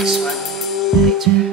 this one later.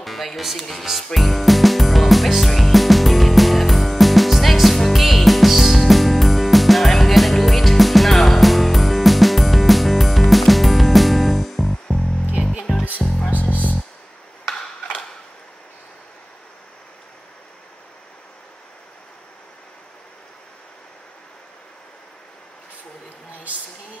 Fold it nicely.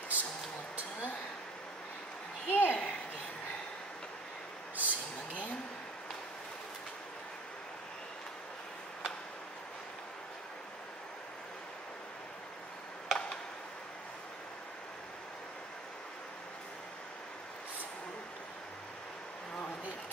Take some water. And here again. Same again. Fold. Roll it.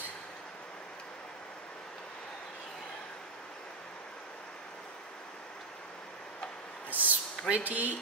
Pretty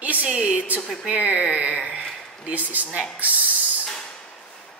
easy to prepare. This is next.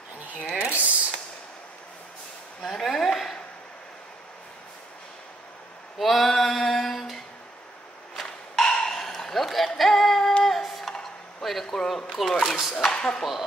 And here's another one. Look at that. Why the color, color is uh, purple?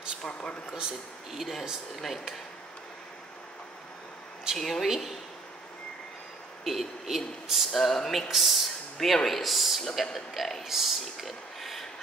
It's purple because it, it has like cherry it it's uh, mixed berries. Look at that guys. You could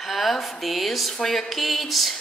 have this for your kids.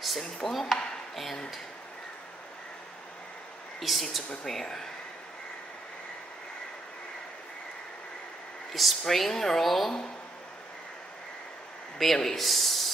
Simple and easy to prepare. Spring roll berries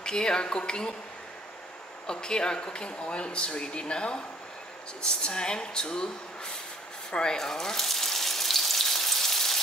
okay our cooking okay our cooking oil is ready now. So it's time to fry our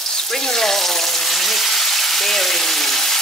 spring roll mixed berries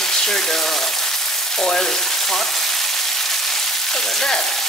make sure the oil is hot. Look at that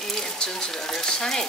Okay, and turn to the other side.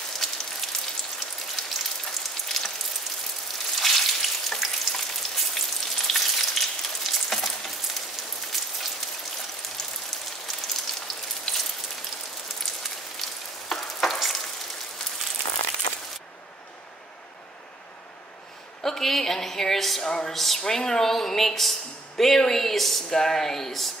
Okay, and here's our spring roll mixed berries, guys.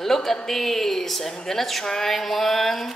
Look at this. I'm gonna try one.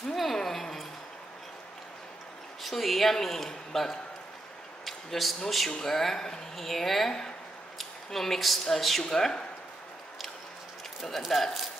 Hmm. So yummy, but there's no sugar in here. No mixed uh, sugar. Look at that.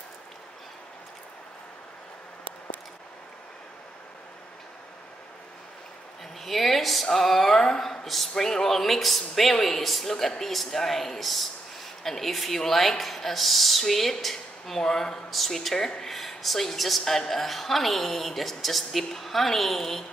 Here's our spring roll mixed berries. Look at these guys. And if you like a sweet, more sweeter, so you just add a honey, just, just dip honey.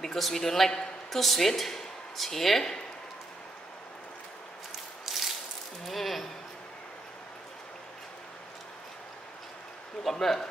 Because we don't like too sweet. It's here. Mm. Look at that.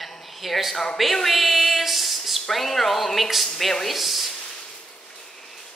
And here's our berries, spring roll mixed berries.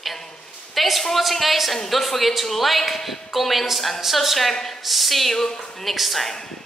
And thanks for watching guys and don't forget to like, comments and subscribe. See you next time.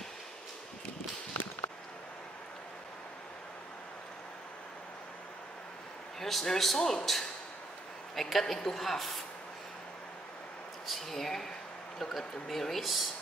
Here's the result. I cut into half. See here, look at the berries,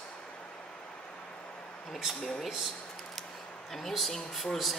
mixed berries. I'm using frozen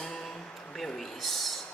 berries.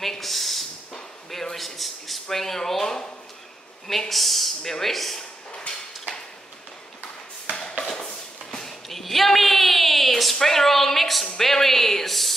Mix berries, it's spring roll. Mix berries. Yummy! Spring roll mixed berries.